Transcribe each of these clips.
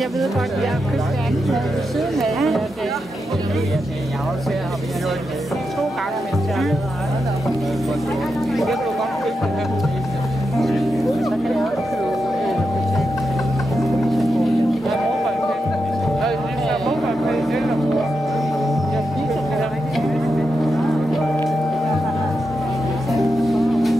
Jeg ved godt, at jeg har købt andet mad ved siden af. Jeg har også to gange, mens jeg har været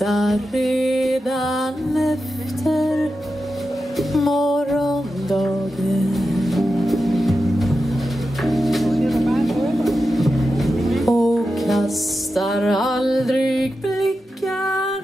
längtar redan efter morgondagen. Och kastar aldrig blickar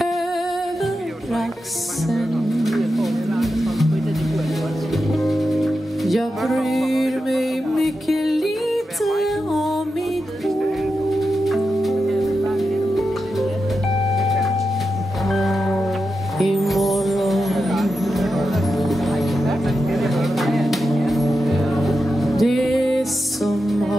över axeln. Jag bryr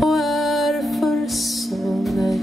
och är försvunnen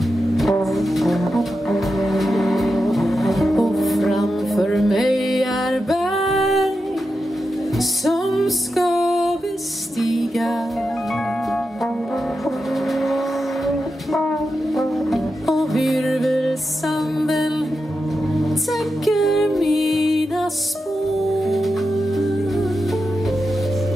Och framför mig är berg som ska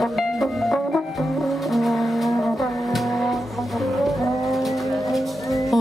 Och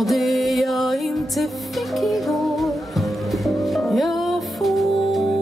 det jag inte fick igår jag får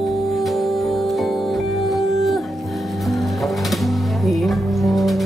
imorgon.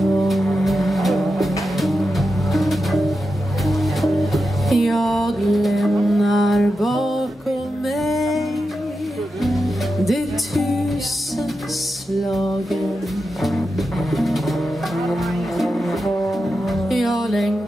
Jag lämnar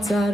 Jag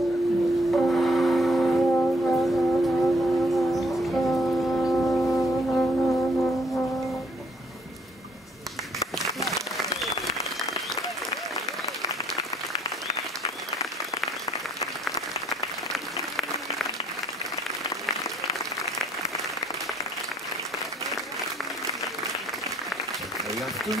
ja Jakub,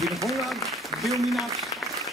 die Bola, Wilminax,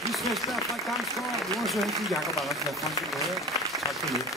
Lisbeth Afrikaansko, Jongens die Jacob Arendt, Frank Verheur, Schatje Luc.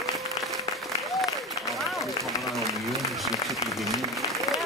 Ik kom er nou om dus ik zit er niet.